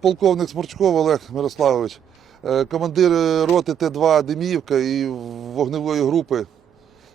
полковник Сморчков Олег Мирославович, е, командир роти Т-2 Деміївка і вогневої групи,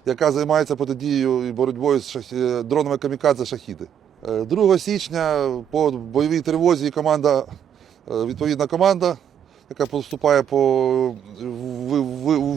яка займається протидією і боротьбою з шах- дронами камікадзе шахіди. Е, 2 січня по бойовій тривозі команда, е, відповідна команда, яка поступає по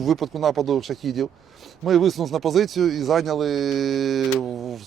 випадку нападу шахідів. Ми висунулися на позицію і зайняли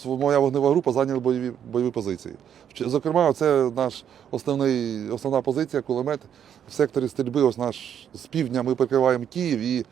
моя вогнева група зайняла бойові, бойові позиції. Зокрема, це наш основний, основна позиція, кулемет в секторі стрільби. Ось наш з півдня ми прикриваємо Київ і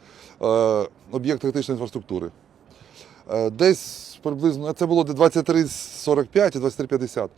е, об'єкт критичної інфраструктури. Е, Десь приблизно це було 23.45 і 23.50.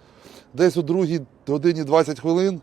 Десь у другій годині 20 хвилин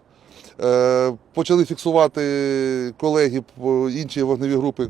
е, почали фіксувати колеги інші вогневі групи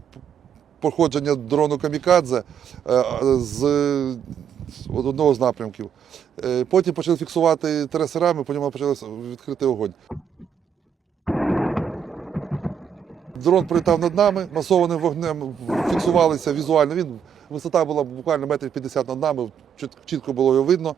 походження дрону Камікадзе е, з одного з напрямків. Е, Потім почали фіксувати тресерами, по ньому почали відкрити огонь. Дрон прилітав над нами, масованим вогнем фіксувалися візуально. Він висота була буквально метрів 50 над нами, чітко було його видно.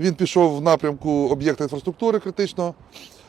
Він пішов в напрямку об'єкта інфраструктури критичного.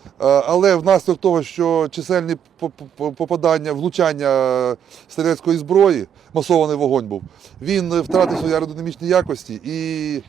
Е, Але внаслідок того, що чисельні по- по- попадання, влучання стрілецької зброї, масований вогонь був, він втратив свої аеродинамічні якості і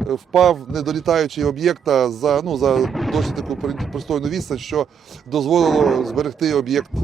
е, впав, не долітаючи об'єкта за, ну, за досить таку пристойну відстань, що дозволило зберегти об'єкт е,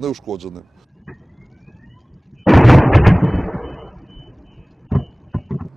неушкодженим.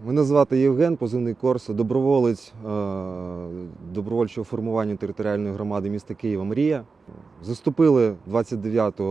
Мене звати Євген, позивний Корсо, доброволець е, добровольчого формування територіальної громади міста Києва Мрія. Заступили 29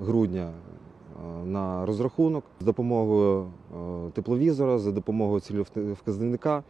грудня е, на розрахунок з допомогою е, тепловізора, за допомогою цільовказника.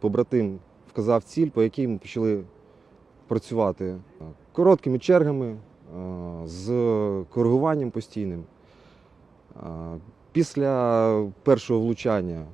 Побратим вказав ціль, по якій ми почали працювати короткими чергами, з коригуванням постійним. Після першого влучання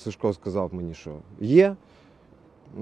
Сашко сказав мені, що є.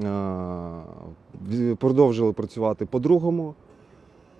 Е, Продовжили працювати по другому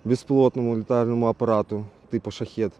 безпілотному літальному апарату типу шахет.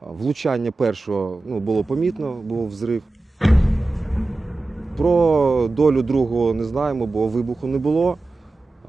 Влучання першого ну, було помітно, був взрив. Про долю другого не знаємо, бо вибуху не було.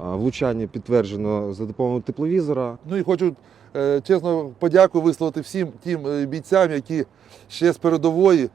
Е, Влучання підтверджено за допомогою тепловізора. Ну і хочу е, чесно подяку висловити всім тим бійцям, які ще з передової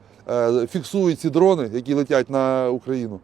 фіксують ці дрони, які летять на Україну.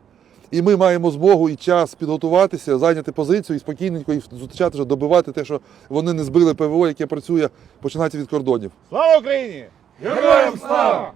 І ми маємо змогу і час підготуватися, зайняти позицію і спокійненько їх зустрічати, вже добивати те, що вони не збили ПВО, яке працює, починається від кордонів. Слава Україні! Героям слава!